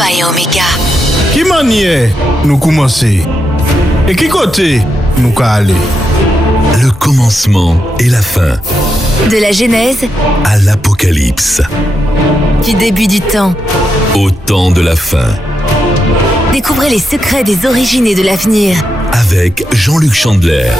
Alpha et Oméga. Qui maniait nous commencer Et qui côté nous qu'à aller Le commencement et la fin De la Genèse à l'Apocalypse. du début du temps. Au temps de la fin. Découvrez les secrets des origines et de l'avenir. Avec Jean-Luc Chandler.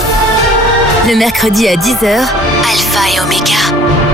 Le mercredi à 10h, Alpha et Oméga.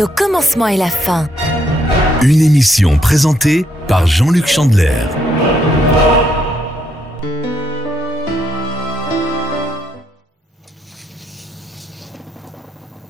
Le commencement et la fin. Une émission présentée par Jean-Luc Chandler.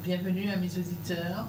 Bienvenue à mes auditeurs.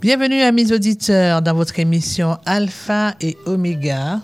Bienvenue à mes auditeurs dans votre émission Alpha et Oméga.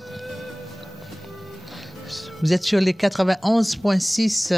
Vous êtes sur les 91.6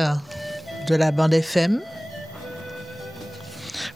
de la bande FM.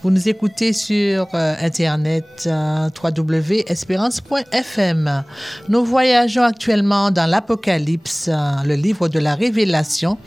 Vous nous écoutez sur euh, Internet euh, www.espérance.fm. Nous voyageons actuellement dans l'Apocalypse, euh, le livre de la Révélation.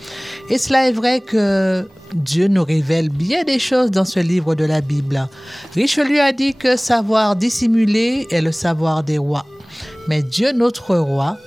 Et cela est vrai que Dieu nous révèle bien des choses dans ce livre de la Bible. Richelieu a dit que savoir dissimuler est le savoir des rois. Mais Dieu, notre roi,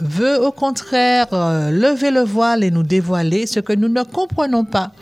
veut au contraire euh, lever le voile et nous dévoiler ce que nous ne comprenons pas.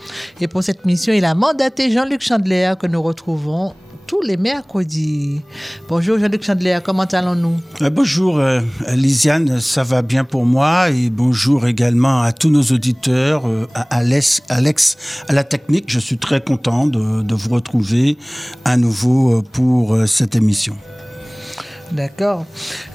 Et pour cette mission, il a mandaté Jean-Luc Chandler que nous retrouvons tous les mercredis. Bonjour Jean-Luc Chandler, comment allons-nous? Euh, Bonjour euh, Lisiane, ça va bien pour moi et bonjour également à tous nos auditeurs, euh, à Alex, à la technique. Je suis très content de, vous retrouver à nouveau pour cette émission. D'accord.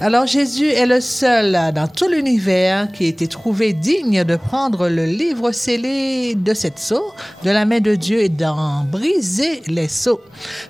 Alors Jésus est le seul dans tout l'univers qui a été trouvé digne de prendre le livre scellé de cette sceau de la main de Dieu et d'en briser les sceaux.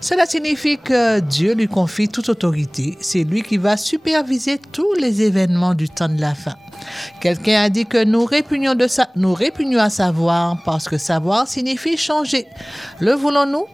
Cela signifie que Dieu lui confie toute autorité. C'est lui qui va superviser tous les événements du temps de la fin. Quelqu'un a dit que nous répugnons, de nous répugnons à savoir parce que savoir signifie changer. Le voulons-nous?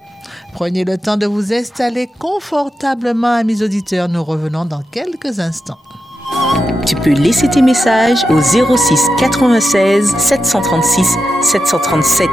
Prenez le temps de vous installer confortablement, amis auditeurs. Nous revenons dans quelques instants. Tu peux laisser tes messages au 06 96 736 737.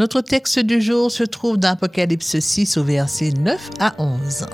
Notre texte du jour se trouve dans Apocalypse 6 au verset 9 à 11.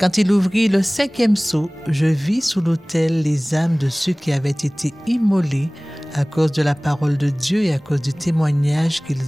Quand il ouvrit le cinquième sceau, je vis sous l'autel les âmes de ceux qui avaient été immolés à cause de la parole de Dieu et à cause du témoignage qu'ils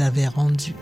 avaient rendu.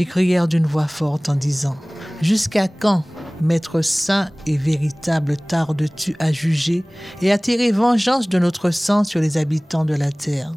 Ils crièrent d'une voix forte en disant, Jusqu'à quand, Maître saint et véritable, tardes-tu à juger et à tirer vengeance de notre sang sur les habitants de la terre?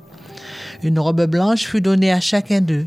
Une robe blanche fut donnée à chacun d'eux,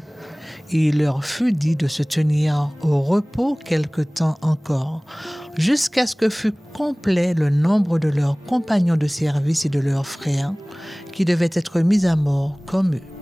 et il leur fut dit de se tenir au repos quelque temps encore, jusqu'à ce que fût complet le nombre de leurs compagnons de service et de leurs frères, qui devaient être mis à mort comme eux.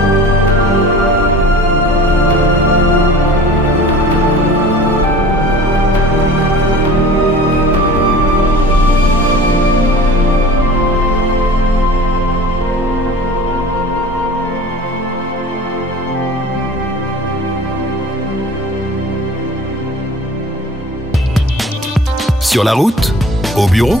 Sur la route, au bureau,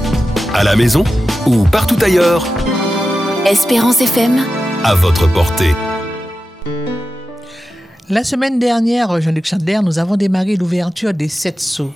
à la maison ou partout ailleurs, Espérance FM. à votre portée. La semaine dernière, Jean-Luc Chandler, nous avons démarré l'ouverture des sept sceaux.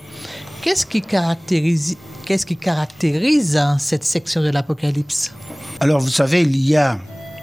Qu'est-ce qui caractérise, qu'est-ce qui caractérise hein, cette section de l'Apocalypse? Alors, vous savez, il y a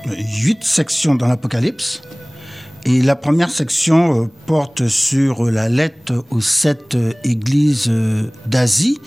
huit sections dans l'Apocalypse. Et la première section euh, porte sur la lettre aux sept euh, églises euh, d'Asie,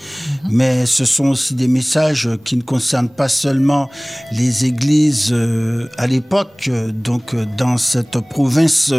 mhm. mais ce sont aussi des messages qui ne concernent pas seulement les églises à l'époque, donc dans cette province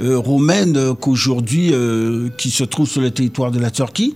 romaine qu'aujourd'hui, qui se trouve sur le territoire de la Turquie,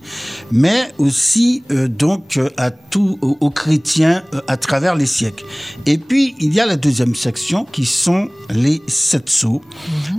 mais aussi donc à tous aux, chrétiens à travers les siècles. Et puis il y a la deuxième section qui sont les sept sceaux.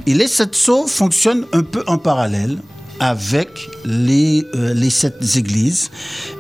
Et les sept sceaux fonctionnent un peu en parallèle avec les, euh, les sept églises.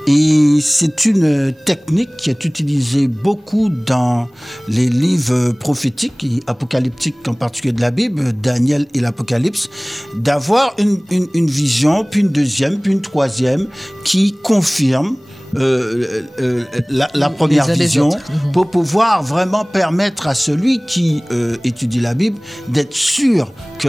Et c'est une technique qui est utilisée beaucoup dans les livres prophétiques et apocalyptiques, en particulier de la Bible, Daniel et l'Apocalypse, d'avoir une, une, une, vision, puis une deuxième, puis une troisième, qui confirme euh, euh, la, première vision mhm. pour pouvoir vraiment permettre à celui qui euh, étudie la Bible d'être sûr que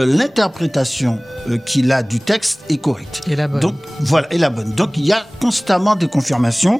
l'interprétation qu'il a du texte est correcte. Et la bonne. Donc, voilà, et la bonne. Donc, il y a constamment des confirmations.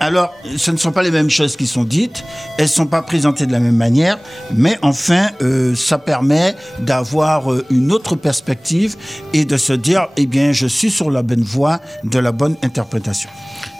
alors, ce ne sont pas les mêmes choses qui sont dites, elles ne sont pas présentées de la même manière, mais enfin, ça permet d'avoir une autre perspective et de se dire, eh bien, je suis sur la bonne voie de la bonne interprétation.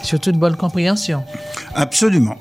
Surtout une bonne compréhension. Absolument.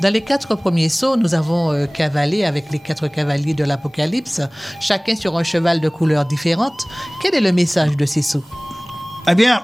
Dans les quatre premiers sauts, nous avons euh, cavalé avec les quatre cavaliers de l'Apocalypse, chacun sur un cheval de couleur différente. Quel est le message de ces sauts? Eh bien,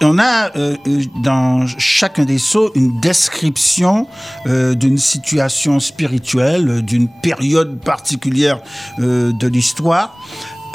on a euh, euh, dans chacun des sauts une description d'une situation spirituelle, d'une période particulière de l'histoire.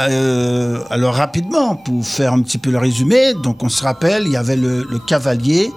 Euh, alors rapidement, pour faire un petit peu le résumé, donc on se rappelle, il y avait le, cavalier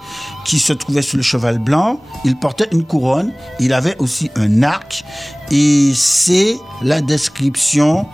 qui se trouvait sur le cheval blanc, il portait une couronne, il avait aussi un arc, et c'est la description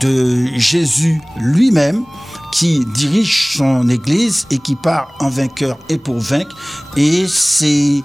de Jésus lui-même qui dirige son église et qui part en vainqueur et pour vaincre, et c'est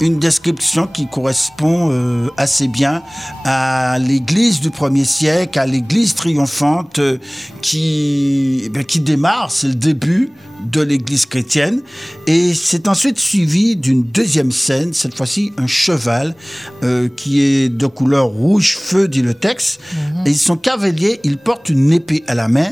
une description qui correspond euh, assez bien à l'Église du premier siècle, à l'Église triomphante euh, qui, eh qui démarre, c'est le début de l'Église chrétienne. Et c'est ensuite suivi d'une deuxième scène, cette fois-ci un cheval euh, qui est de couleur rouge feu, dit le texte. Mhm. Et son cavalier, il porte une épée à la main.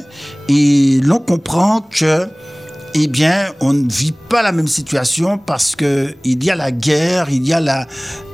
Et l'on comprend que eh bien, on ne vit pas la même situation parce qu'il y a la guerre, il y a la,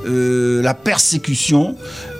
euh, la persécution.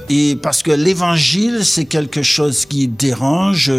Et parce que l'évangile, c'est quelque chose qui dérange,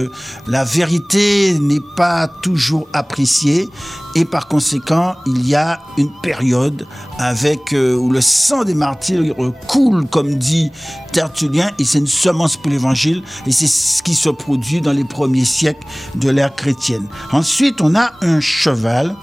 la vérité n'est pas toujours appréciée, et par conséquent, il y a une période avec euh, où le sang des martyrs coule, comme dit Tertullien, et c'est une semence pour l'évangile, et c'est ce qui se produit dans les premiers siècles de l'ère chrétienne. Ensuite, on a un cheval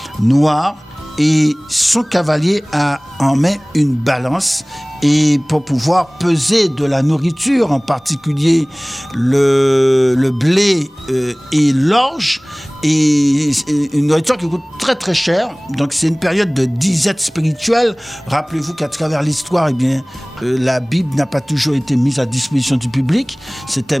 noir et son cavalier a en main une balance et pour pouvoir peser de la nourriture, en particulier le, blé euh, et l'orge, et, une nourriture qui coûte très très cher. Donc c'est une période de disette spirituelle. Rappelez-vous qu'à travers l'histoire, eh bien, euh, la Bible n'a pas toujours été mise à disposition du public. C'était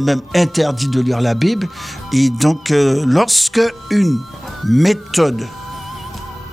même interdit de lire la Bible. Et donc euh, lorsque une méthode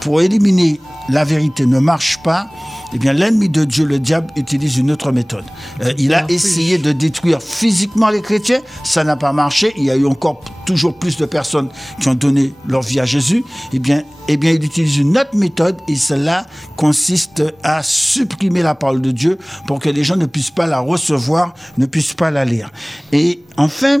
pour éliminer la vérité ne marche pas, eh bien, l'ennemi de Dieu, le diable, utilise une autre méthode. Euh, il a essayé de détruire physiquement les chrétiens, ça n'a pas marché. Il y a eu encore toujours plus de personnes qui ont donné leur vie à Jésus. Eh bien, eh bien, il utilise une autre méthode et cela consiste à supprimer la parole de Dieu pour que les gens ne puissent pas la recevoir, ne puissent pas la lire. Et enfin,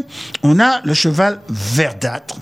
on a le cheval verdâtre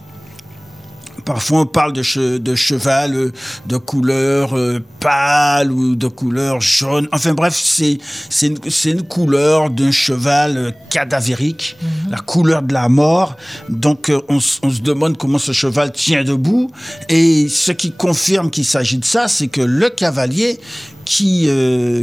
Parfois, on parle de, de cheval euh, de couleur euh, pâle ou de couleur jaune. Enfin bref, c'est une, une, couleur d'un cheval euh, cadavérique, mhm. la couleur de la mort. Donc, on, se demande comment ce cheval tient debout. Et ce qui confirme qu'il s'agit de ça, c'est que le cavalier qui,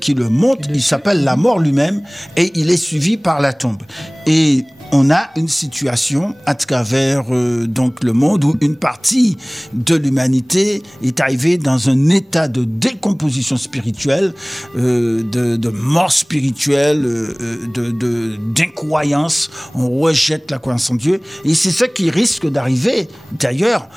qui le monte, il s'appelle la mort lui-même, et il est suivi par la tombe. Et on a une situation à travers euh, donc le monde où une partie de l'humanité est arrivée dans un état de décomposition spirituelle, euh, de, mort spirituelle, euh, de d'incroyance. On rejette la croyance en Dieu et c'est ce qui risque d'arriver. D'ailleurs,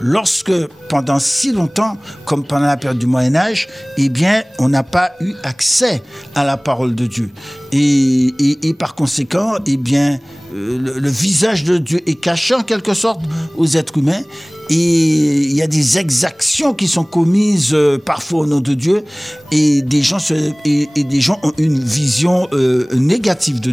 lorsque pendant si longtemps, comme pendant la période du Moyen Âge, eh bien, on n'a pas eu accès à la parole de Dieu. Et, par conséquent, eh bien, euh, le, visage de Dieu est caché en quelque sorte aux êtres humains. Et il y a des exactions qui sont commises euh, parfois au nom de Dieu. Et des gens, et, des gens ont une vision euh, négative de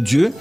Dieu,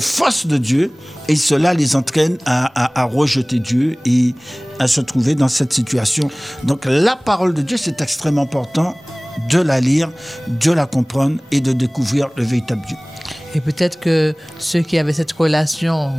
fausse de Dieu. Et cela les entraîne à- à rejeter Dieu et à se trouver dans cette situation. Donc la parole de Dieu, c'est extrêmement important de la lire, de la comprendre et de découvrir le véritable Dieu. Et peut-être que ceux qui avaient cette relation,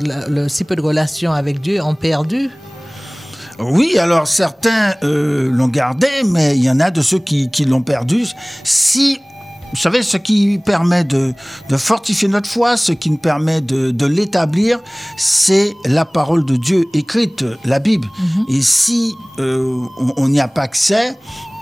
la- le si peu de relation avec Dieu, ont perdu. Oui, alors certains euh, l'ont gardé, mais il y en a de ceux qui, qui l'ont perdu. Si, vous savez, ce qui permet de, de fortifier notre foi, ce qui nous permet de, de l'établir, c'est la parole de Dieu écrite, la Bible. Et si euh, on n'y a pas accès,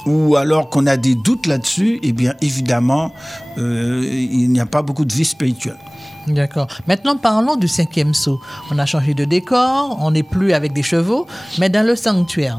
ou alors qu'on a des doutes là-dessus, eh bien évidemment, euh, il n'y a pas beaucoup de vie spirituelle. D'accord. Maintenant, parlons du cinquième saut. On a changé de décor, on n'est plus avec des chevaux, mais dans le sanctuaire.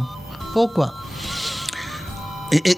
Pourquoi? Et, et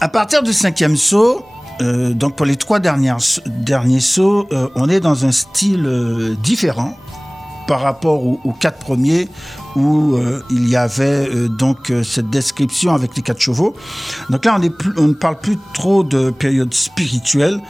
à partir du cinquième saut, euh, donc pour les trois dernières, derniers sauts, euh, on est dans un style euh, différent par rapport aux, aux quatre premiers où euh, il y avait euh, donc euh, cette description avec les quatre chevaux. Donc là, on, est plus- on ne parle plus trop de période spirituelle,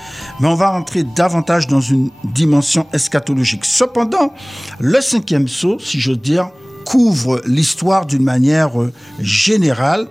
mais on va rentrer davantage dans une dimension eschatologique. Cependant, le cinquième saut, si j'ose dire, couvre l'histoire d'une manière générale,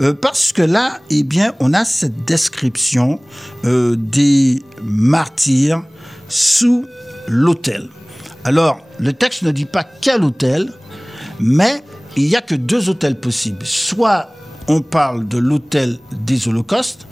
euh, parce que là, eh bien, on a cette description euh, des martyrs sous l'autel. Alors, le texte ne dit pas quel autel, mais il n'y a que deux autels possibles. Soit on parle de l'autel des holocaustes,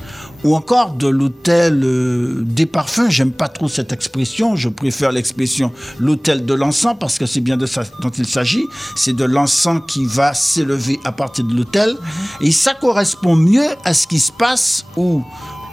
ou encore de l'autel euh, des parfums. J'aime pas trop cette expression. Je préfère l'expression l'autel de l'encens parce que c'est bien de ça dont il s'agit. C'est de l'encens qui va s'élever à partir de l'autel. Et ça correspond mieux à ce qui se passe où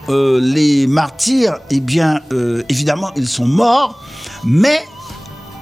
euh, les martyrs, eh bien, euh, évidemment, ils sont morts, mais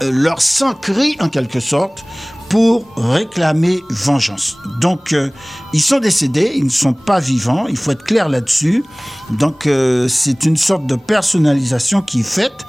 leur sang crie en quelque sorte pour réclamer vengeance. Donc, euh, ils sont décédés, ils ne sont pas vivants, il faut être clair là-dessus. Donc, euh, c'est une sorte de personnalisation qui est faite.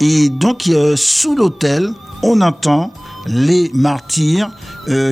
Et donc, euh, sous l'autel, on entend les martyrs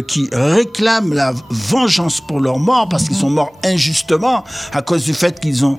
qui réclament la vengeance pour leur mort parce qu'ils sont morts injustement à cause du fait qu'ils ont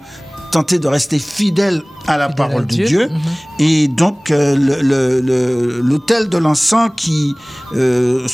tenté de rester fidèles à la parole à de Dieu. Dieu. Et donc, euh, le- le- le- l'autel de l'encens, qui, euh,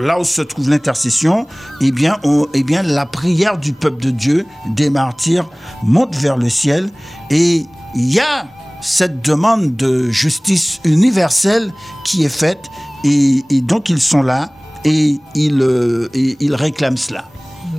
là où se trouve l'intercession, eh bien, on- eh bien, la prière du peuple de Dieu, des martyrs, monte vers le ciel. Et il y a cette demande de justice universelle qui est faite. Et, et donc, ils sont là et ils, euh, et ils réclament cela.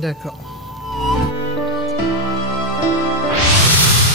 D'accord.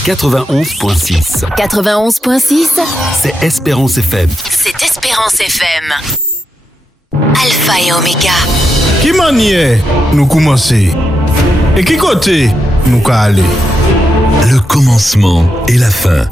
91.6, 91.6, c'est Espérance FM. c'est Espérance FM. Alpha et Oméga. Qui manière nous commencer Et qui côté nous ka aller Le commencement et la fin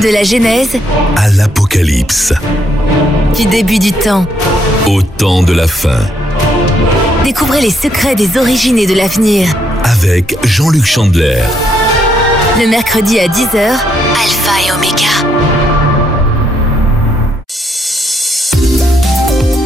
De la Genèse, à l'Apocalypse. du début du temps. Au temps de la fin. Découvrez les secrets des origines et de l'avenir. Avec Jean-Luc Chandler. Le mercredi à 10h, Alpha et Oméga.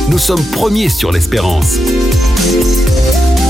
Nous sommes premiers sur l'Espérance.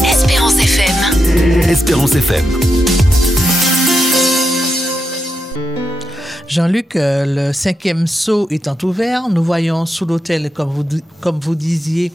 Espérance FM. Espérance FM. Jean-Luc, euh, le cinquième sceau étant ouvert, nous voyons sous l'autel, comme vous, comme vous disiez,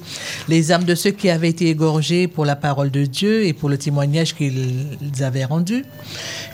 les âmes de ceux qui avaient été égorgés pour la parole de Dieu et pour le témoignage qu'ils avaient rendu.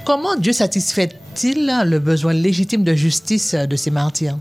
Comment Dieu satisfait-il le besoin légitime de justice de ces martyrs?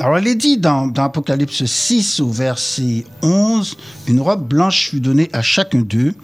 Alors, il est dit dans, Apocalypse 6 au verset 11, une robe blanche fut donnée à chacun d'eux,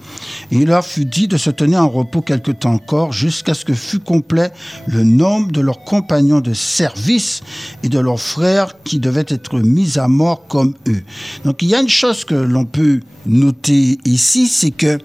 et il leur fut dit de se tenir en repos quelque temps encore, jusqu'à ce que fût complet le nombre de leurs compagnons de service et de leurs frères qui devaient être mis à mort comme eux. Donc, il y a une chose que l'on peut noter ici, c'est que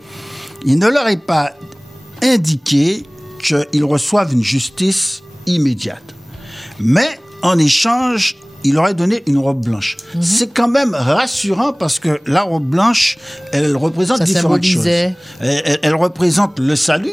il ne leur est pas indiqué qu'ils reçoivent une justice immédiate. Mais en échange, il aurait donné une robe blanche. Mhm. C'est quand même rassurant parce que la robe blanche, elle représente Ça différentes choses. symbolisait. Mhm. Elle, elle- elle représente le salut,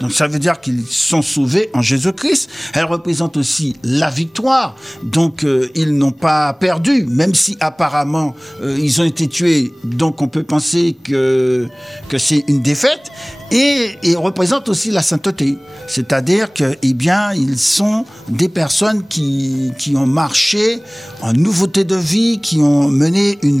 donc ça veut dire qu'ils sont sauvés en Jésus-Christ. Elle représente aussi la victoire, donc euh, ils n'ont pas perdu, même si apparemment euh, ils ont été tués, donc on peut penser que, que c'est une défaite. Et, et représente aussi la sainteté, c'est-à-dire que, eh bien, ils sont des personnes qui, qui ont marché en nouveauté de vie, qui ont mené une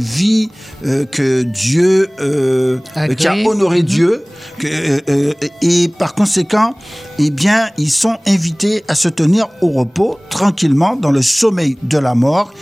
vie euh, que Dieu, euh, qui a honoré Dieu, que, euh, euh, et par conséquent, eh bien, ils sont invités à se tenir au repos tranquillement dans le sommeil de la mort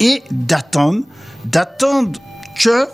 et d'attendre, d'attendre que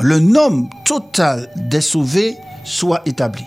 le nombre total des sauvés soit établi.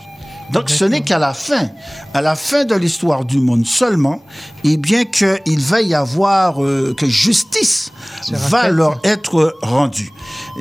Donc ce n'est qu'à la fin, à la fin de l'histoire du monde seulement, eh bien qu'il va y avoir euh, que justice va leur être rendue.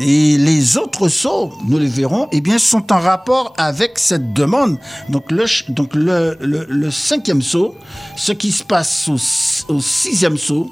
Et les autres sceaux, nous les verrons, eh bien sont en rapport avec cette demande. Donc le, donc le, le- le cinquième sceau, ce qui se passe au, au sixième sceau,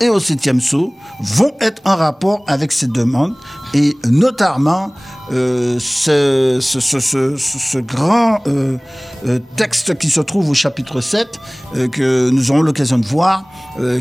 et au septième sceau vont être en rapport avec ces demandes et notamment euh, ce, grand euh, euh, texte qui se trouve au chapitre 7 euh, que nous aurons l'occasion de voir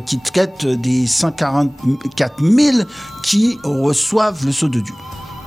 qui traite des 144 000 qui reçoivent le sceau de Dieu.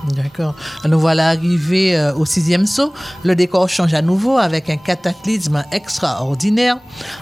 D'accord. Nous voilà arrivés euh, au sixième saut. Le décor change à nouveau avec un cataclysme extraordinaire.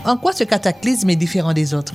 En quoi ce cataclysme est différent des autres?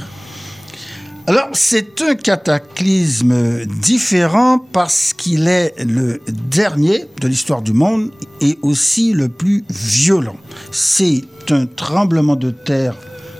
Alors, c'est un cataclysme différent parce qu'il est le dernier de l'histoire du monde et aussi le plus violent. C'est un tremblement de terre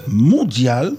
mondial.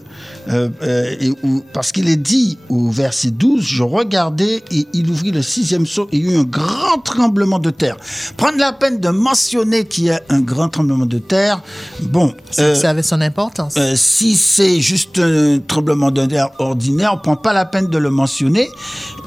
Euh, euh, et où- parce qu'il est dit au verset 12, je regardais et il ouvrit le sixième saut et il y a eu un grand tremblement de terre. Prendre la peine de mentionner qu'il y a un grand tremblement de terre, bon, euh, Ça avait son importance. euh, si c'est juste un tremblement de terre ordinaire, on ne prend pas la peine de le mentionner.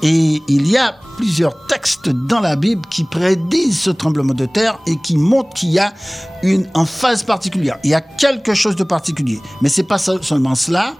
Et il y a plusieurs textes dans la Bible qui prédisent ce tremblement de terre et qui montrent qu'il y a une en phase particulière. Il y a quelque chose de particulier. Mais c'est pas se- seulement cela.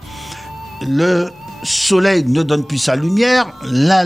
Le soleil ne donne plus sa lumière, la,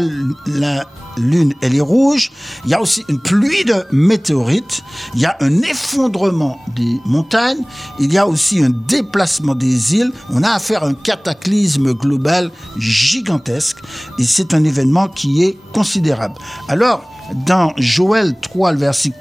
lune, elle est rouge. Il y a aussi une pluie de météorites. Il y a un effondrement des montagnes. Il y a aussi un déplacement des îles. On a affaire à un cataclysme global gigantesque. Et c'est un événement qui est considérable. Alors, dans Joël 3, le verset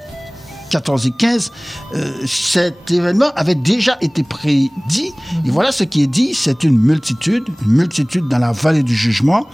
14 et 15, euh, cet événement avait déjà été prédit. Et voilà ce qui est dit, c'est une multitude, une multitude dans la vallée du jugement,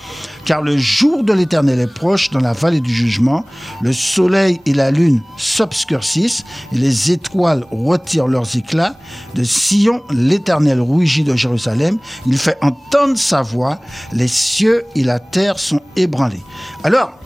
car le jour de l'Éternel est proche dans la vallée du jugement. Le soleil et la lune s'obscurcissent et les étoiles retirent leurs éclats. De Sion, l'Éternel rougit de Jérusalem. Il fait entendre sa voix. Les cieux et la terre sont ébranlés. Alors,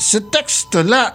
ce texte-là,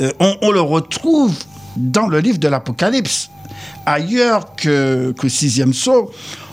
euh, on, le retrouve dans le livre de l'Apocalypse. Ailleurs que, que sixième sceau,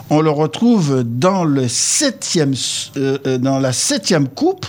on le retrouve dans, le septième, euh, euh, dans la septième coupe.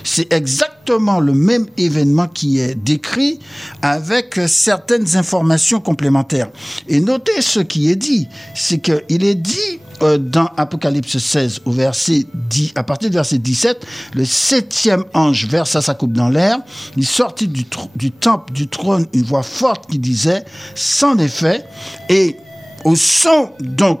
C'est exactement le même événement qui est décrit avec certaines informations complémentaires. Et notez ce qui est dit, c'est qu'il est dit euh, dans Apocalypse 16 au verset 10, à partir du verset 17, le septième ange versa sa coupe dans l'air. Il sortit du, temple du trône une voix forte qui disait, sans effet, et au son donc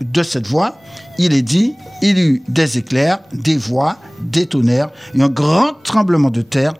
de cette voix, il est dit, il y eut des éclairs, des voix, des tonnerres et un grand tremblement de terre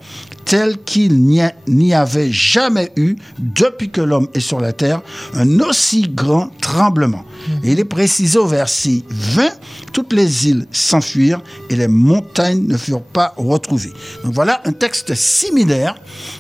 tel qu'il n'y avait jamais eu depuis que l'homme est sur la terre, un aussi grand tremblement. Et il est précisé au verset 20, toutes les îles s'enfuirent et les montagnes ne furent pas retrouvées. Donc voilà un texte similaire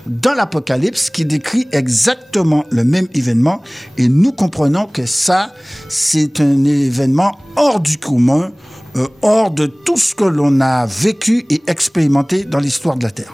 dans l'Apocalypse qui décrit exactement le même événement et nous comprenons que ça, c'est un événement hors du commun, euh, hors de tout ce que l'on a vécu et expérimenté dans l'histoire de la Terre.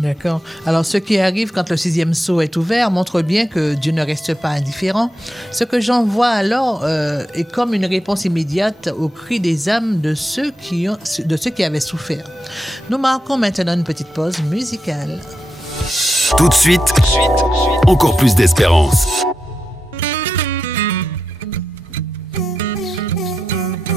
D'accord. Alors, ce qui arrive quand le sixième sceau est ouvert montre bien que Dieu ne reste pas indifférent. Ce que j'en vois alors euh, est comme une réponse immédiate au cri des âmes de ceux qui, ont, de ceux qui avaient souffert. Nous marquons maintenant une petite pause musicale. Tout de suite, encore plus d'espérance.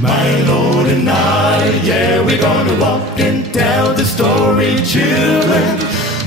My Lord and I, yeah, we're gonna walk and tell the story, children.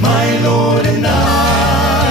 My Lord and I,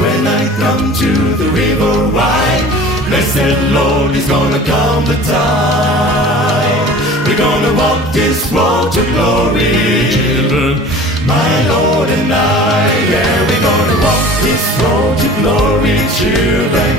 when I come to the river wide, blessed Lord is gonna come the time. We're gonna walk this road to glory, children. My Lord and I, yeah, we're gonna walk this road to glory, children.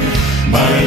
My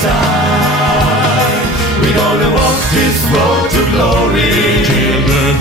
time. We're gonna walk this road to glory, children.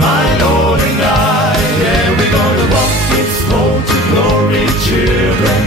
My Lord and I, yeah, we're gonna walk this road to glory, children.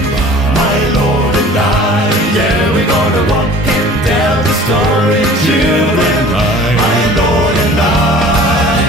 My Lord and I, yeah, we're gonna walk and tell the story, children. My Lord and I,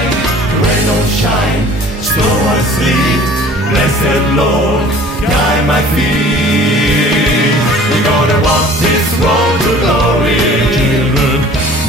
rain or shine, snow or sleet, blessed Lord, guide my feet. We're gonna walk this road to glory, children.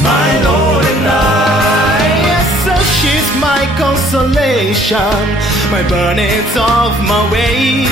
My Lord and I, yes, so she's my consolation, my burdens of my way.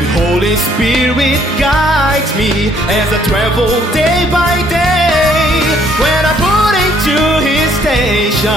The Holy Spirit guides me as I travel day by day. When I put into His station,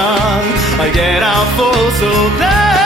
I get out full so that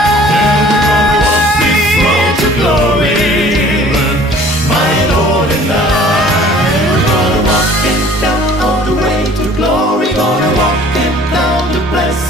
to glory,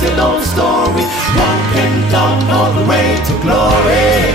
blessed old story. Walking down all the way to glory,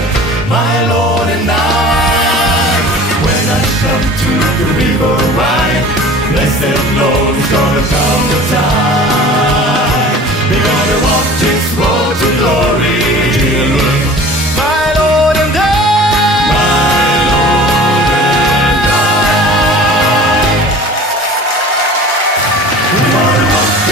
my Lord and I. When I come to the river wide, blessed Lord is gonna come the time. We're gonna walk this road to glory,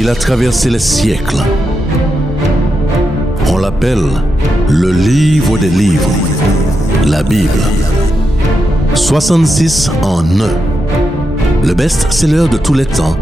Il a traversé les siècles. On l'appelle le livre des livres, la Bible. 66 en un. Le best-seller de tous les temps,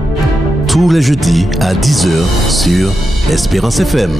tous les jeudis à 10h sur Espérance FM.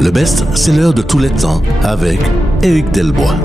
Le best-seller de tous les temps avec Éric Delbois.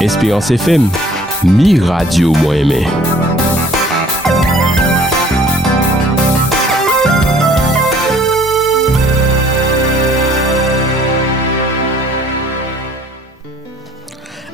Espérance FM, mi radio moins aimé.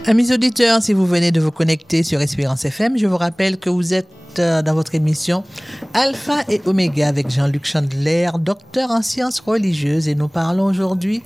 Amis auditeurs, si vous venez de vous connecter sur Espérance FM, je vous rappelle que vous êtes euh, dans votre émission Alpha et Oméga avec Jean-Luc Chandler, docteur en sciences religieuses, et nous parlons aujourd'hui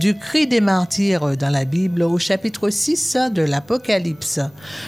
du cri des martyrs dans la Bible au chapitre 6 de l'Apocalypse.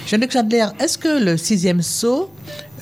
Jean-Luc Chandler, est-ce que le sixième sceau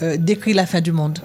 euh, décrit la fin du monde?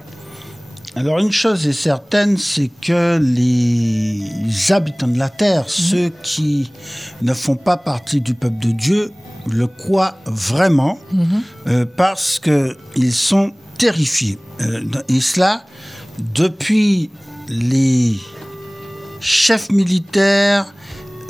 Alors une chose est certaine, c'est que les habitants de la terre, ceux qui ne font pas partie du peuple de Dieu, le croient vraiment euh, parce qu'ils sont terrifiés. Euh, et cela depuis les chefs militaires,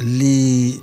les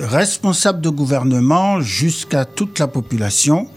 responsables de gouvernement jusqu'à toute la population.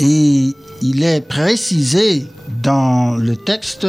Et il est précisé dans le texte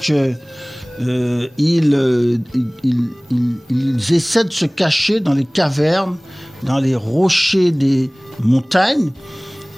que euh, ils, euh, ils- ils- ils- ils essaient de se cacher dans les cavernes, dans les rochers des montagnes,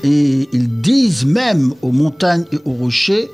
et ils disent même aux montagnes et aux rochers,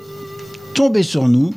tombez sur nous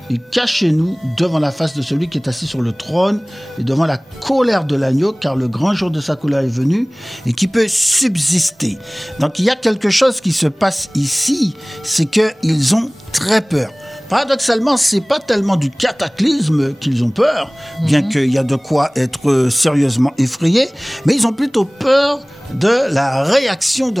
et cachez-nous devant la face de celui qui est assis sur le trône et devant la colère de l'agneau, car le grand jour de sa colère est venu et qui peut subsister. Donc il y a quelque chose qui se passe ici, c'est qu'ils ont très peur. Paradoxalement, c'est pas tellement du cataclysme qu'ils ont peur, bien qu'il y a de quoi être euh, sérieusement effrayé, mais ils ont plutôt peur de la réaction de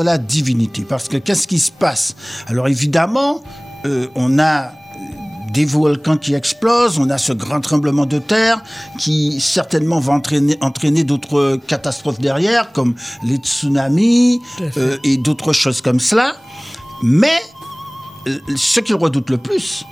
la divinité. Parce que qu'est-ce qui se passe? Alors évidemment, euh, on a des volcans qui explosent, on a ce grand tremblement de terre qui certainement va entraîner, entraîner d'autres catastrophes derrière, comme les tsunamis euh, et d'autres choses comme cela. Mais ce qu'il redoute le plus,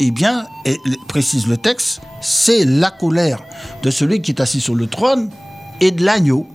eh bien, et précise le texte, c'est la colère de celui qui est assis sur le trône et de l'agneau.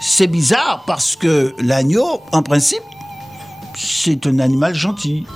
C'est bizarre parce que l'agneau, en principe, c'est un animal gentil.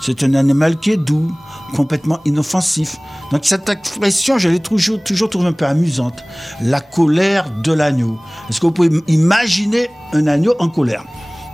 C'est un animal qui est doux, complètement inoffensif. Donc cette expression, je l'ai toujours, toujours trouvée un peu amusante. La colère de l'agneau. Est-ce que vous pouvez imaginer un agneau en colère?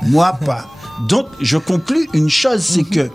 Moi, pas. Donc, je conclus une chose, c'est que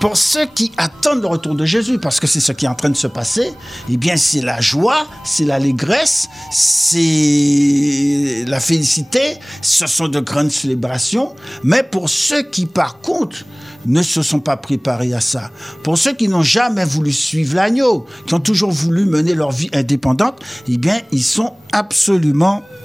pour ceux qui attendent le retour de Jésus, parce que c'est ce qui est en train de se passer, eh bien, c'est la joie, c'est l'allégresse, c'est la félicité, ce sont de grandes célébrations. Mais pour ceux qui, par contre, ne se sont pas préparés à ça. Pour ceux qui n'ont jamais voulu suivre l'agneau, qui ont toujours voulu mener leur vie indépendante, eh bien, ils sont absolument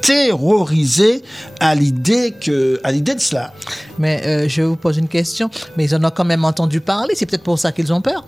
terrorisés à l'idée que, à l'idée de cela. Mais euh, je vous pose une question. Mais ils en ont quand même entendu parler. C'est peut-être pour ça qu'ils ont peur.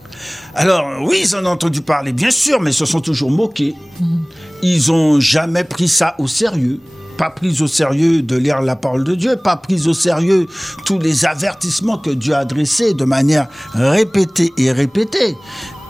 Alors, oui, ils en ont entendu parler, bien sûr, mais ils se sont toujours moqués. Ils n'ont jamais pris ça au sérieux. Pas pris au sérieux de lire la parole de Dieu, pas pris au sérieux tous les avertissements que Dieu a adressés de manière répétée et répétée.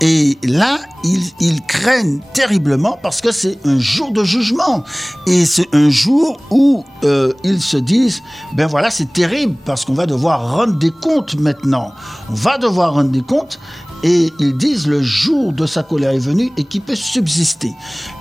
Et là, ils, ils craignent terriblement parce que c'est un jour de jugement. Et c'est un jour où euh, ils se disent, ben voilà, c'est terrible parce qu'on va devoir rendre des comptes maintenant. On va devoir rendre des comptes. Et ils disent le jour de sa colère est venu et qui peut subsister.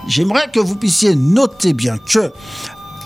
J'aimerais que vous puissiez noter bien que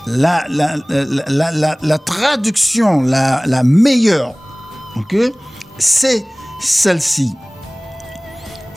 la, la, la, la- la- la traduction la, la meilleure, c'est celle-ci.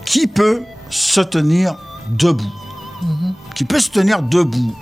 Qui peut se tenir debout. Qui peut se tenir debout.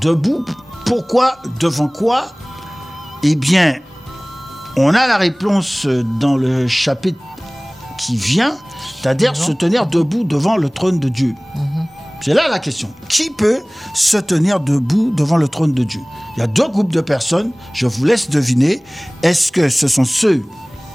Debout, pourquoi Devant quoi? Eh bien, on a la réponse dans le chapitre qui vient, c'est-à-dire se tenir debout devant le trône de Dieu. C'est là la question. Qui peut se tenir debout devant le trône de Dieu? Il y a deux groupes de personnes. Je vous laisse deviner. Est-ce que ce sont ceux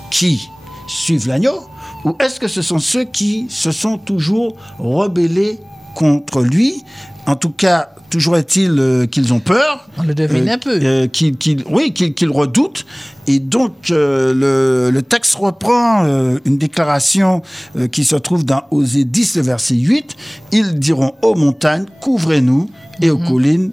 qui suivent l'agneau ou est-ce que ce sont ceux qui se sont toujours rebellés contre lui? En tout cas, toujours est-il euh, qu'ils ont peur. On le devine un peu. euh, qu'ils- qu'ils- oui, qu'ils qu'ils redoutent. Et donc, euh, le, le texte reprend euh, une déclaration euh, qui se trouve dans Osée 10, le verset 8. Ils diront aux montagnes, couvrez-nous, et aux collines,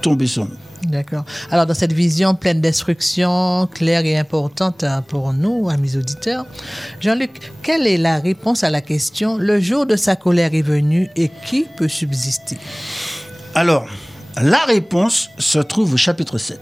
tombez sur nous. D'accord. Alors, dans cette vision pleine d'instructions claires et importantes hein, pour nous, amis auditeurs, Jean-Luc, quelle est la réponse à la question Le jour de sa colère est venu et qui peut subsister? Alors, la réponse se trouve au chapitre 7.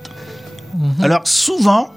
Alors, souvent,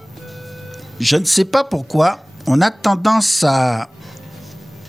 je ne sais pas pourquoi, on a tendance à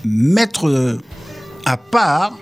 mettre à part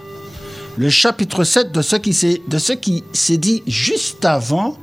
le chapitre 7 de ce qui s'est, de ce qui s'est dit juste avant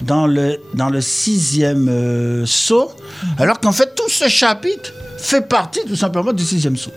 dans le, dans le sixième euh, sceau, alors qu'en fait, tout ce chapitre fait partie tout simplement du sixième sceau.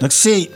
Donc c'est,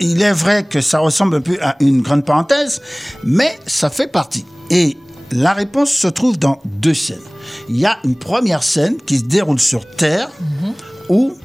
il est vrai que ça ressemble un peu à une grande parenthèse, mais ça fait partie. Et la réponse se trouve dans deux scènes. Il y a une première scène qui se déroule sur Terre, où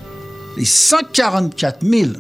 les 144 000,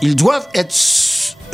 ils doivent être,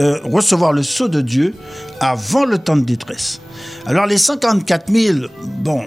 euh, recevoir le sceau de Dieu avant le temps de détresse. Alors les 144 000, bon,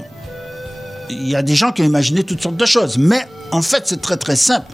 il y a des gens qui ont imaginé toutes sortes de choses, mais en fait c'est très très simple.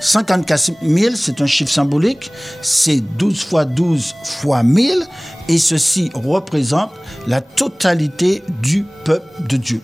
54 000, c'est un chiffre symbolique, c'est 12 fois 12 fois 1000, et ceci représente la totalité du peuple de Dieu.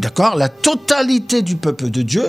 D'accord? La totalité du peuple de Dieu,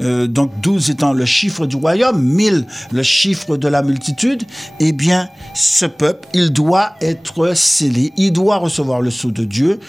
euh, donc 12 étant le chiffre du royaume, 1000 le chiffre de la multitude, eh bien, ce peuple, il doit être scellé, il doit recevoir le sceau de Dieu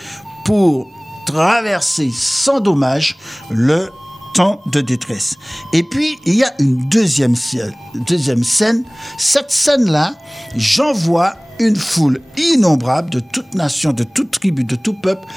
pour traverser sans dommage le temps de détresse. Et puis, il y a une deuxième scène. Deuxième scène. Cette scène-là, j'envoie une foule innombrable de toute nation, de toute tribu, de tout peuple,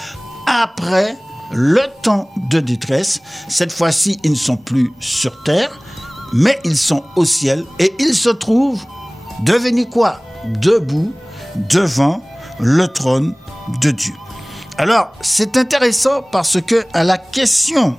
après le temps de détresse. Cette fois-ci, ils ne sont plus sur terre, mais ils sont au ciel et ils se trouvent, devenez quoi? Debout devant le trône de Dieu. Alors, c'est intéressant parce que à la question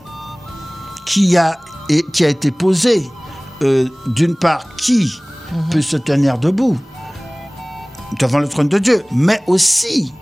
qui a, et, qui a été posée, euh, d'une part, qui peut se tenir debout devant le trône de Dieu, mais aussi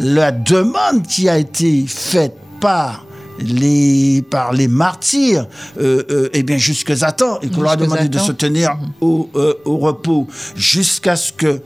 la demande qui a été faite par les, par les martyrs, euh, euh, eh bien jusqu'à Satan, et qu'on leur a Jusque demandé de se tenir au, euh, au repos jusqu'à ce que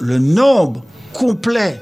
le nombre complet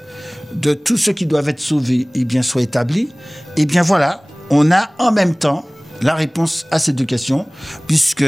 de tous ceux qui doivent être sauvés eh bien, soit établi, eh bien voilà, on a en même temps la réponse à ces deux questions, puisque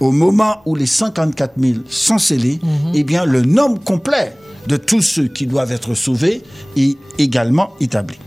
au moment où les 54 000 sont scellés, eh bien le nombre complet de tous ceux qui doivent être sauvés est également établi.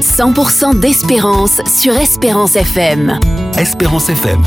100% d'espérance sur Espérance FM. Espérance FM.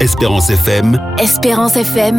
Espérance FM, Espérance FM,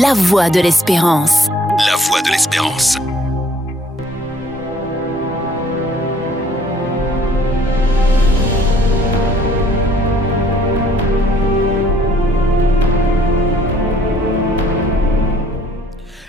la voix de l'espérance. La de l'espérance.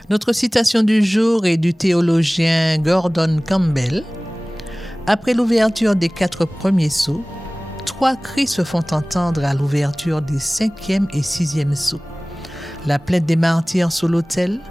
Notre citation du jour est du théologien Gordon Campbell. Après l'ouverture des quatre premiers sceaux, trois cris se font entendre à l'ouverture des cinquième et sixième sceaux. La plainte des martyrs sous l'autel,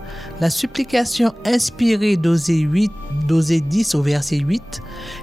la supplication inspirée d'Osée 8, d'Osée 10 au verset 8,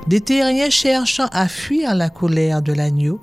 des terriens cherchant à fuir la colère de l'agneau,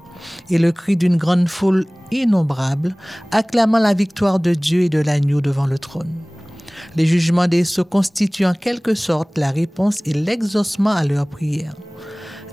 et le cri d'une grande foule innombrable acclamant la victoire de Dieu et de l'agneau devant le trône. Les jugements des sceaux constituent en quelque sorte la réponse et l'exaucement à leurs prières.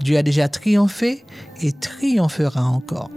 Dieu a déjà triomphé et triomphera encore.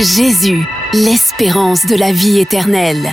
Jésus, l'espérance de la vie éternelle.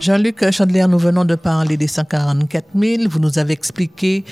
Jean-Luc Chandler, nous venons de parler des 144 000. Vous nous avez expliqué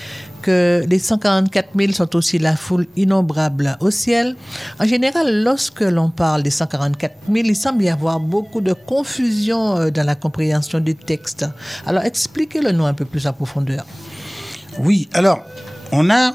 que les 144 000 sont aussi la foule innombrable au ciel. En général, lorsque l'on parle des 144 000, il semble y avoir beaucoup de confusion euh, dans la compréhension du texte. Alors, expliquez-le nous un peu plus à profondeur. Oui, alors, on a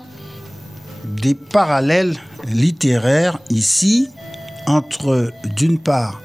des parallèles littéraires ici entre, d'une part,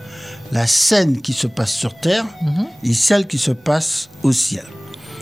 la scène qui se passe sur Terre et celle qui se passe au ciel.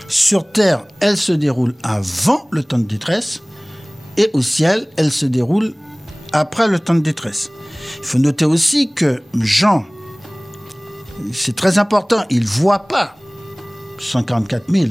Sur Terre, elle se déroule avant le temps de détresse et au ciel, elle se déroule après le temps de détresse. Il faut noter aussi que Jean, c'est très important, il ne voit pas 144 000.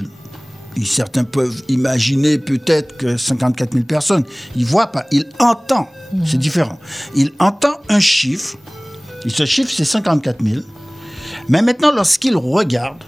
Et certains peuvent imaginer peut-être que 54 000 personnes. Il voit pas, il entend. C'est différent. Il entend un chiffre. Et ce chiffre, c'est 54 000. Mais maintenant, lorsqu'il regarde,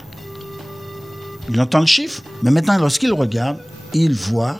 il entend le chiffre, mais maintenant, lorsqu'il regarde, il voit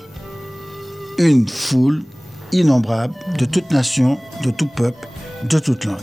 une foule innombrable de toute nation, de tout peuple, de toute langue.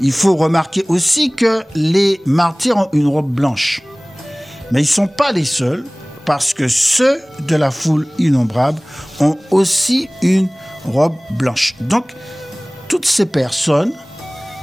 Il faut remarquer aussi que les martyrs ont une robe blanche. Mais ils ne sont pas les seuls, parce que ceux de la foule innombrable ont aussi une robe blanche. Donc, toutes ces personnes,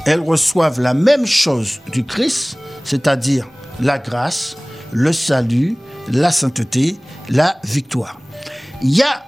elles reçoivent la même chose du Christ, c'est-à-dire la grâce, le salut, la sainteté, la victoire. Il y a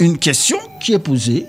une question qui est posée.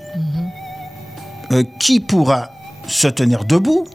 Euh, qui pourra se tenir debout,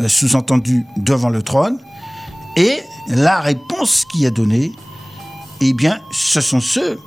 euh, sous-entendu devant le trône Et la réponse qui est donnée, eh bien, ce sont ceux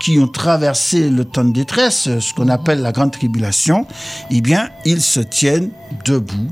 qui ont traversé le temps de détresse, ce qu'on appelle la grande tribulation, eh bien, ils se tiennent debout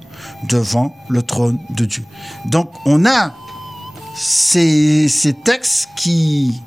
devant le trône de Dieu. Donc, on a ces, textes qui,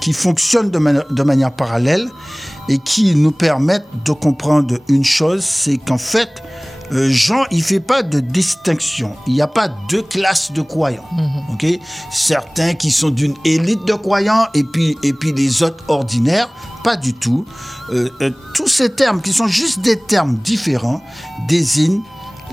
qui fonctionnent de manière parallèle et qui nous permettent de comprendre une chose, c'est qu'en fait, euh, Jean, il fait pas de distinction. Il n'y a pas deux classes de croyants. ok? Certains qui sont d'une élite de croyants et puis, et puis les autres ordinaires. Pas du tout. Euh, euh, tous ces termes qui sont juste des termes différents désignent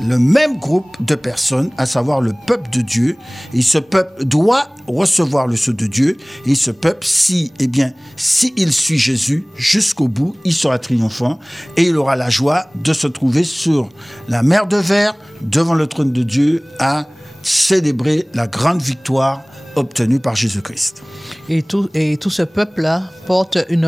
le même groupe de personnes, à savoir le peuple de Dieu. Et ce peuple doit recevoir le sceau de Dieu. Et ce peuple, si, eh bien, s'il suit Jésus jusqu'au bout, il sera triomphant et il aura la joie de se trouver sur la mer de verre devant le trône de Dieu à célébrer la grande victoire obtenue par Jésus-Christ. Et tout, et tout ce peuple-là porte une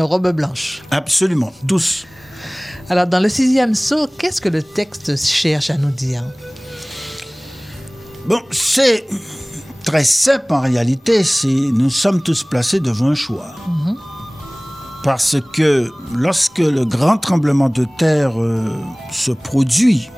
robe blanche. Absolument, douce. Alors, dans le sixième saut, qu'est-ce que le texte cherche à nous dire? Bon, c'est très simple en réalité. C'est nous sommes tous placés devant un choix. Parce que lorsque le grand tremblement de terre euh, se produit,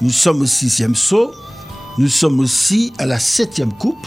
nous sommes au sixième saut, nous sommes aussi à la septième coupe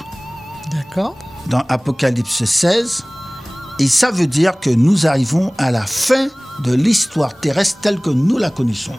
D'accord dans Apocalypse 16. Et ça veut dire que nous arrivons à la fin de l'histoire terrestre telle que nous la connaissons.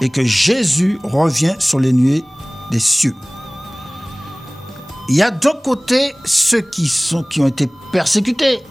Et que Jésus revient sur les nuées des cieux. Il y a d'un côté ceux qui, sont, qui ont été persécutés,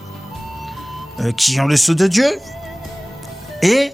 euh, qui ont le sceau de Dieu, et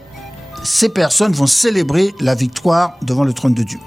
ces personnes vont célébrer la victoire devant le trône de Dieu.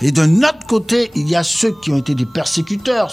Et de notre côté, il y a ceux qui ont été des persécuteurs.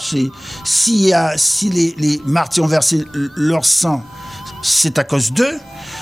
Si les martyrs ont versé leur sang, c'est à cause d'eux.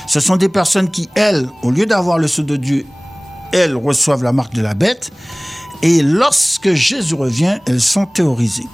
Ce sont des personnes qui, elles, au lieu d'avoir le sceau de Dieu, elles reçoivent la marque de la bête. Et lorsque Jésus revient, elles sont théorisées.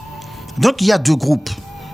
Donc il y a deux groupes.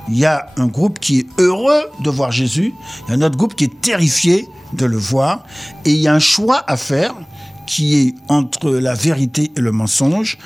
Il y a un groupe qui est heureux de voir Jésus, il y a un autre groupe qui est terrifié de le voir, et il y a un choix à faire qui est entre la vérité et le mensonge,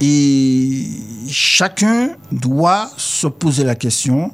et chacun doit se poser la question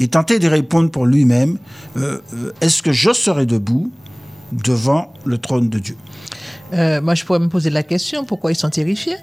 et tenter de répondre pour lui-même, euh, euh, est-ce que je serai debout devant le trône de Dieu? Euh, Moi, je pourrais me poser la question pourquoi ils sont terrifiés?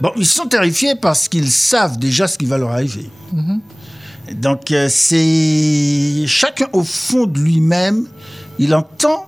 Bon, ils sont terrifiés parce qu'ils savent déjà ce qui va leur arriver. Donc, euh, c'est chacun au fond de lui-même, il entend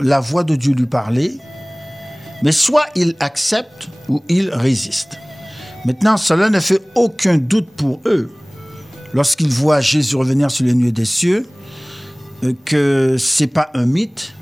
la voix de Dieu lui parler, mais soit il accepte ou il résiste. Maintenant, cela ne fait aucun doute pour eux lorsqu'ils voient Jésus revenir sur les nuées des cieux, euh, que c'est pas un mythe,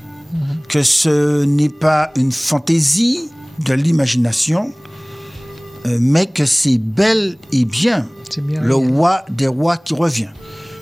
que ce n'est pas une fantaisie de l'imagination, euh, mais que c'est bel et bien le roi des rois qui revient.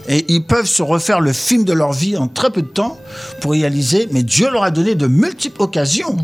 Et ils peuvent se refaire le film de leur vie en très peu de temps pour réaliser, mais Dieu leur a donné de multiples occasions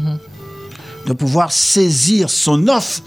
de pouvoir saisir son offre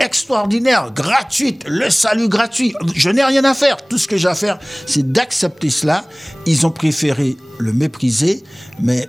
extraordinaire, gratuite, le salut gratuit. Je n'ai rien à faire. Tout ce que j'ai à faire, c'est d'accepter cela. Ils ont préféré le mépriser, mais,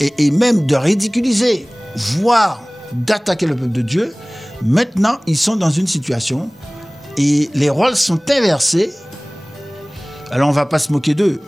et, même de ridiculiser, voire d'attaquer le peuple de Dieu. Maintenant, ils sont dans une situation et les rôles sont inversés. Alors, on ne va pas se moquer d'eux.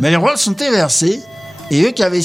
Mais les rôles sont inversés. Et eux qui avaient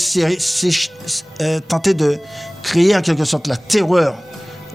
euh, tenté de créer en quelque sorte la terreur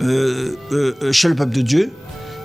chez le peuple de Dieu,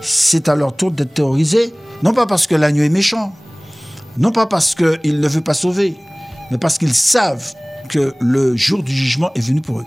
c'est à leur tour d'être terrorisés. Non pas parce que l'agneau est méchant, non pas parce qu'il ne veut pas sauver, mais parce qu'ils savent que le jour du jugement est venu pour eux.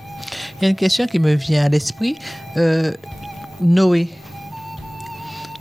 Il y a une question qui me vient à l'esprit. Euh, Noé.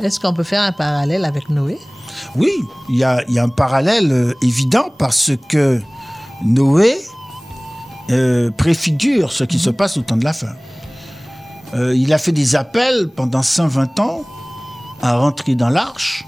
Est-ce qu'on peut faire un parallèle avec Noé? Oui, il y a, il y a un parallèle euh, évident parce que Noé euh, préfigure ce qui se passe au temps de la fin. Euh, il a fait des appels pendant 120 ans à rentrer dans l'arche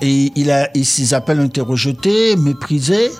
et, il a, et ces appels ont été rejetés, méprisés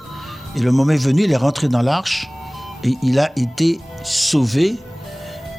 et le moment est venu, il est rentré dans l'arche et il a été sauvé.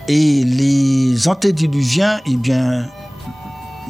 Et les antédiluviens, eh bien,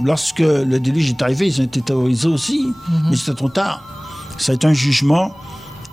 lorsque le déluge est arrivé, ils ont été terrorisés aussi, mais c'était trop tard. Ça a été un jugement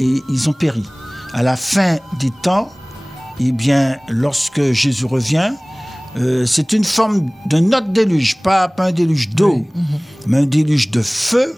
et ils ont péri. À la fin des temps, eh bien, lorsque Jésus revient, euh, c'est une forme d'un autre déluge, pas, pas un déluge d'eau, mais un déluge de feu.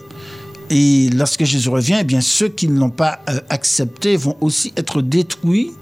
Et lorsque Jésus revient, eh bien, ceux qui ne l'ont pas euh, accepté vont aussi être détruits,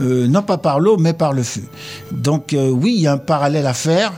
euh, non pas par l'eau, mais par le feu. Donc euh, oui, il y a un parallèle à faire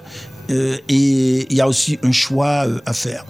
euh, et il y a aussi un choix euh, à faire.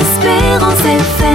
Espérance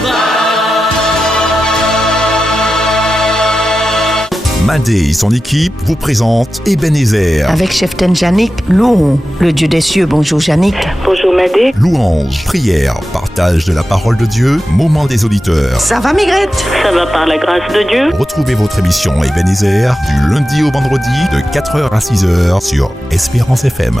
Madé et son équipe vous présentent Ebenezer. Avec chef Janik, louons le Dieu des cieux. Bonjour Janik. Bonjour Madé. Louange, prière, partage de la parole de Dieu, moment des auditeurs. Ça va Migrette Ça va par la grâce de Dieu Retrouvez votre émission Ebenezer du lundi au vendredi de 4h à 6h sur Espérance FM.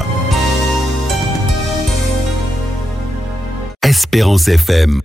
Espérance FM.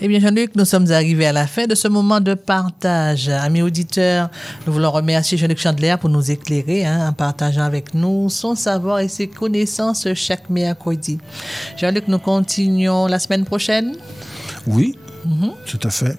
Eh bien, Jean-Luc, nous sommes arrivés à la fin de ce moment de partage. Amis auditeurs, nous voulons remercier Jean-Luc Chandler pour nous éclairer hein, en partageant avec nous son savoir et ses connaissances chaque mercredi. Jean-Luc, nous continuons la semaine prochaine? Oui, Mhm. tout à fait.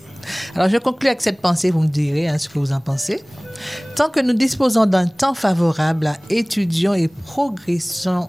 Alors, je conclue avec cette pensée, vous me direz hein, ce que vous en pensez. Tant que nous disposons d'un temps favorable, étudions et progressons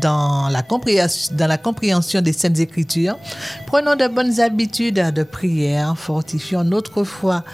dans la, compréhension, des Saintes Écritures, prenons de bonnes habitudes de prière, fortifions notre foi,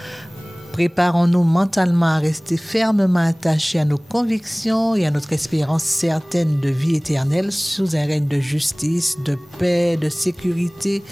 préparons-nous mentalement à rester fermement attachés à nos convictions et à notre espérance certaine de vie éternelle sous un règne de justice, de paix, de sécurité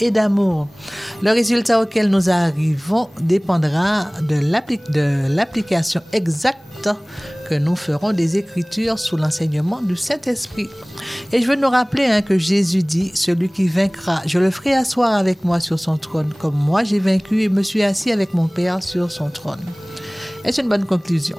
et d'amour. Le résultat auquel nous arrivons dépendra de l'application exacte que nous ferons des Écritures sous l'enseignement du Saint-Esprit. Et je veux nous rappeler hein, que Jésus dit, celui qui vaincra, je le ferai asseoir avec moi sur son trône, comme moi j'ai vaincu et me suis assis avec mon Père sur son trône. Est-ce une bonne conclusion?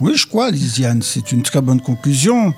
Oui, je crois, Lisiane, c'est une très bonne conclusion.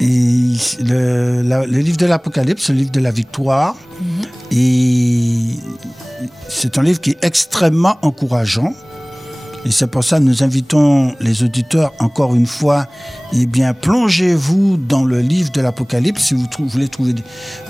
Et le, la- le livre de l'Apocalypse, le livre de la victoire, et c'est un livre qui est extrêmement encourageant. Et c'est pour ça que nous invitons les auditeurs, encore une fois, eh bien, plongez-vous dans le livre de l'Apocalypse si vous voulez trouver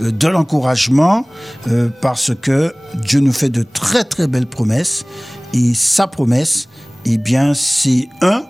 euh, de l'encouragement, euh, parce que Dieu nous fait de très très belles promesses. Et sa promesse, eh bien, c'est un,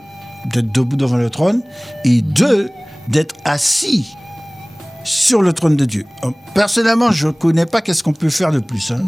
d'être debout devant le trône, et deux, d'être assis sur le trône de Dieu. Euh, Personnellement, je ne connais pas qu'est-ce qu'on peut faire de plus. hein.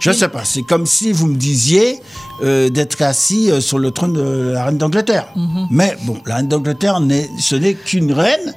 Je ne sais pas. C'est comme si vous me disiez euh, d'être assis euh, sur le trône de la reine d'Angleterre. Mais bon, la reine d'Angleterre, ce n'est qu'une reine.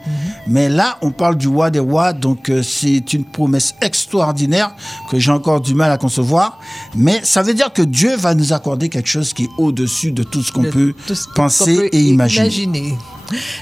Mais là, on parle du roi des rois. Donc, euh, c'est une promesse extraordinaire que j'ai encore du mal à concevoir. Mais ça veut dire que Dieu va nous accorder quelque chose qui est au-dessus de tout ce qu'on peut penser peut et imaginer. imaginer.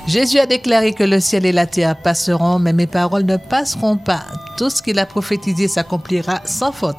Jésus a déclaré que le ciel et la terre passeront, mais mes paroles ne passeront pas. Tout ce qu'il a prophétisé s'accomplira sans faute.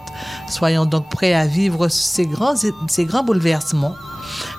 Soyons donc prêts à vivre ces grands, ces grands bouleversements.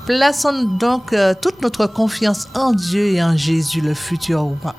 Plaçons donc euh, toute notre confiance en Dieu et en Jésus, le futur roi.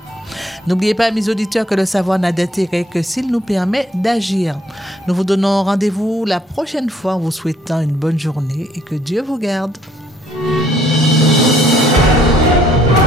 N'oubliez pas, mes auditeurs, que le savoir n'a d'intérêt que s'il nous permet d'agir. Nous vous donnons rendez-vous la prochaine fois en vous souhaitant une bonne journée et que Dieu vous garde.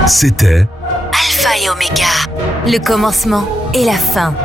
C'était Alpha et Oméga. Le commencement et la fin.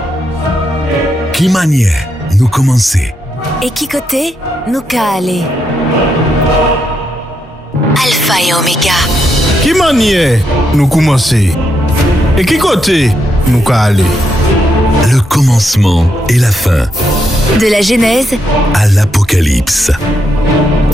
Qui manière nous commencer Et qui côté nous aller. Alpha et Oméga. Qui manière nous commencer Et qui côté nous ka ale. Le commencement et la fin. De la Genèse À l'Apocalypse.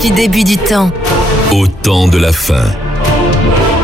du début du temps. Au temps de la fin.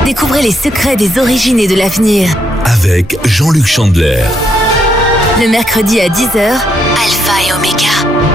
Découvrez les secrets des origines et de l'avenir. Avec Jean-Luc Chandler. Le mercredi à 10h, Alpha et Oméga.